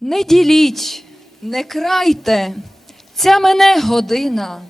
Не діліть, не крайте, ця мене година,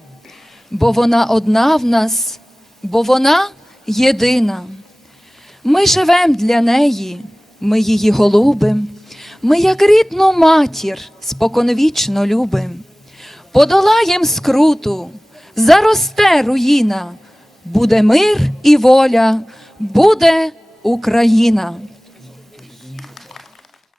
бо вона одна в нас, бо вона єдина. Ми живем для неї, ми її голубим, ми, як рідну матір, споконвічно любим. Подолаєм скруту, заросте руїна, буде мир і воля, буде Україна.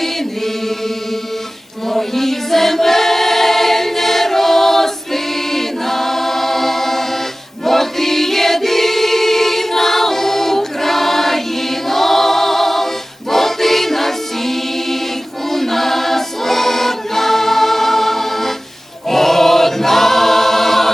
Половини твоїх земель не розтина, бо ти єдина Україно, бо ти на всіх у нас одна. Одна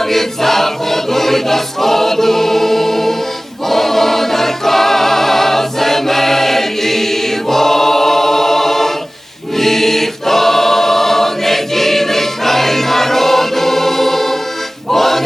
від заходу й до сходу.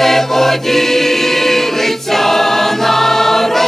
Не поділиться народ.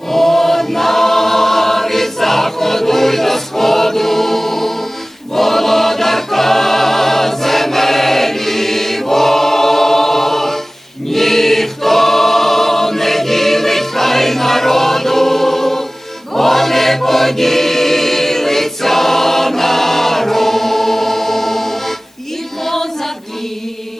Одна від заходу й до сходу, володарка земель і вод, ніхто не ділить хай народу, бо не поділиться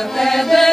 тебе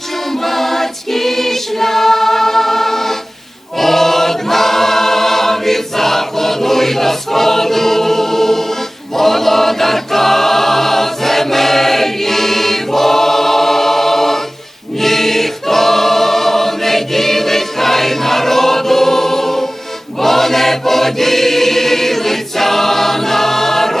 Поділиться народ.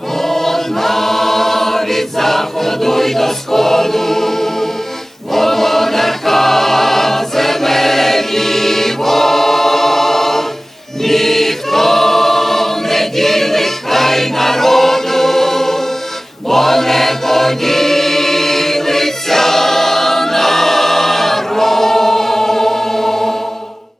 Одна від заходу й до сходу,